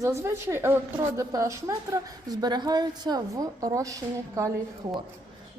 Зазвичай електроди pH метра зберігаються в розчині калій хлор.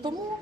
Тому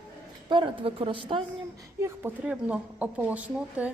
перед використанням їх потрібно ополоснути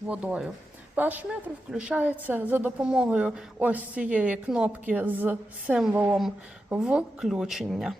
водою. pH метр включається за допомогою ось цієї кнопки з символом включення.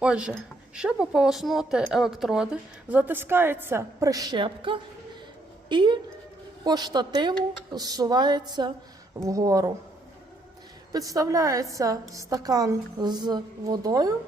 Отже, щоб ополоснути електроди, затискається прищепка і по штативу зсувається вгору. Підставляється стакан з водою.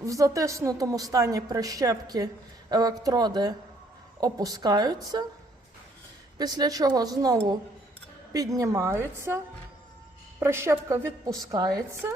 В затиснутому стані прищепки електроди опускаються, після чого знову піднімаються, прищепка відпускається.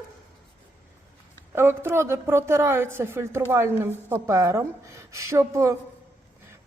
Електроди протираються фільтрувальним папером, щоб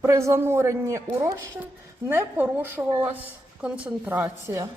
при зануренні у розчин не порушувалась концентрація,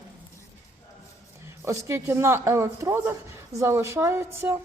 оскільки на електродах залишаються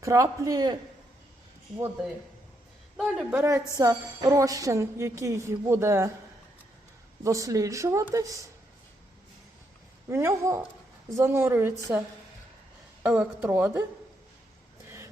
краплі води. Далі береться розчин, який буде досліджуватись. В нього занурюються електроди,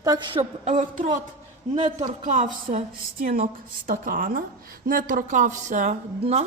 так, щоб електрод не торкався стінок стакана, не торкався дна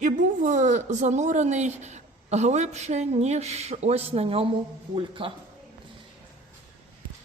і був е, занурений глибше, ніж ось на ньому кулька.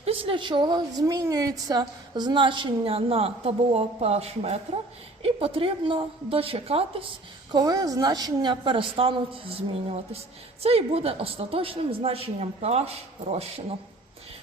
Після чого змінюється значення на табло pH метра, і потрібно дочекатись, коли значення перестануть змінюватись. Це і буде остаточним значенням pH розчину.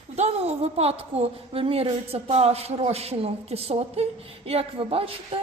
В даному випадку вимірюється pH розчину кислоти, і як ви бачите,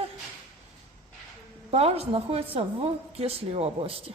pH знаходиться в кислій області.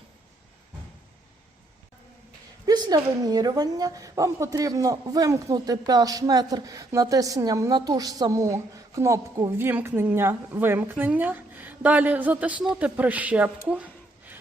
Після вимірювання вам потрібно вимкнути pH метр натисненням на ту ж саму кнопку вімкнення-вимкнення. Далі затиснути прищепку,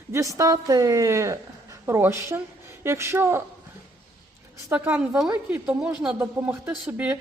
дістати розчин. Якщо стакан великий, то можна допомогти собі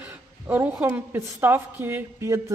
рухом підставки під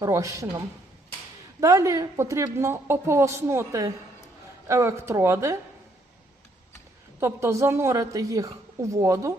розчином. Далі потрібно ополоснути електроди тобто занурити їх у воду,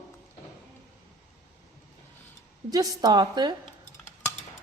дістати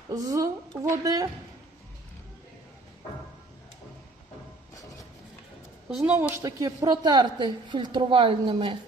з води, знову ж таки протерти фільтрувальними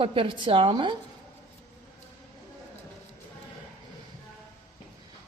папірцями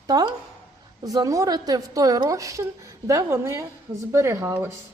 та занурити в той розчин, де вони зберігались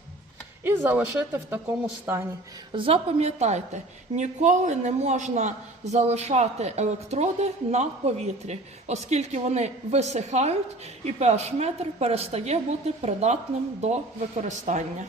і залишити в такому стані. Запам'ятайте, ніколи не можна залишати електроди на повітрі, оскільки вони висихають і pH метр перестає бути придатним до використання.